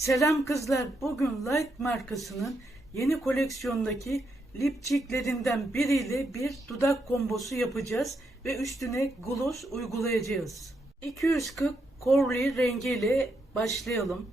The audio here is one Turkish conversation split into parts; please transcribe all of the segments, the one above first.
Selam kızlar. Bugün Light markasının yeni koleksiyondaki lipçiklerinden biriyle bir dudak kombosu yapacağız ve üstüne gloss uygulayacağız. 240 Corley rengiyle başlayalım.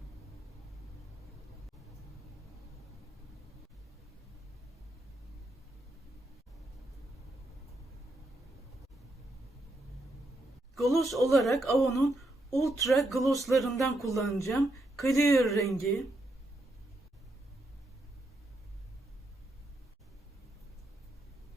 Gloss olarak Avon'un Ultra Gloss'larından kullanacağım. Clear rengi.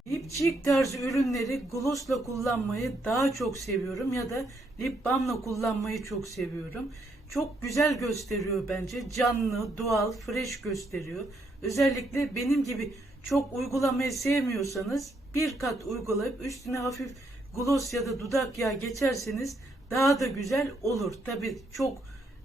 Lipstick tarzı ürünleri glossla kullanmayı daha çok seviyorum ya da lip balmla kullanmayı çok seviyorum. Çok güzel gösteriyor bence. Canlı, doğal, fresh gösteriyor. Özellikle benim gibi çok uygulamayı sevmiyorsanız bir kat uygulayıp üstüne hafif gloss ya da dudak yağı geçerseniz daha da güzel olur. Tabi çok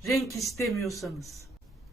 renk istemiyorsanız.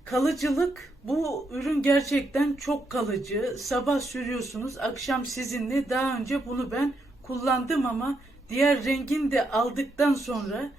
Kalıcılık bu ürün gerçekten çok kalıcı. Sabah sürüyorsunuz, akşam sizinle. Daha önce bunu ben kullandım ama diğer rengini de aldıktan sonra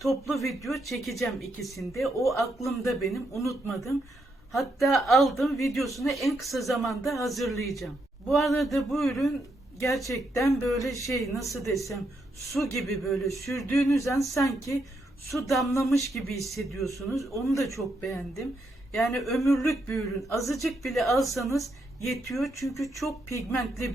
toplu video çekeceğim ikisinde. O aklımda benim, unutmadım. Hatta aldım videosunu en kısa zamanda hazırlayacağım. Bu arada bu ürün gerçekten böyle şey nasıl desem su gibi böyle sürdüğünüz an sanki su damlamış gibi hissediyorsunuz. Onu da çok beğendim. Yani ömürlük bir ürün. Azıcık bile alsanız yetiyor çünkü çok pigmentli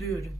bir ürün.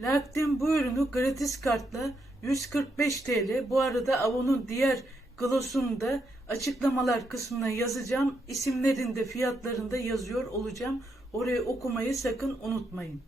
Laktin bu ürünü gratis kartla 145 TL. Bu arada Avon'un diğer glossunu da açıklamalar kısmına yazacağım. İsimlerini de fiyatlarını da yazıyor olacağım. Orayı okumayı sakın unutmayın.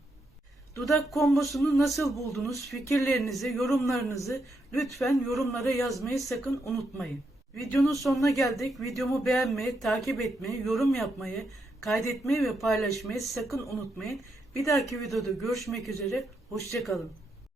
Dudak kombosunu nasıl buldunuz? Fikirlerinizi, yorumlarınızı lütfen yorumlara yazmayı sakın unutmayın. Videonun sonuna geldik. Videomu beğenmeyi, takip etmeyi, yorum yapmayı, kaydetmeyi ve paylaşmayı sakın unutmayın. Bir dahaki videoda görüşmek üzere. Hoşçakalın.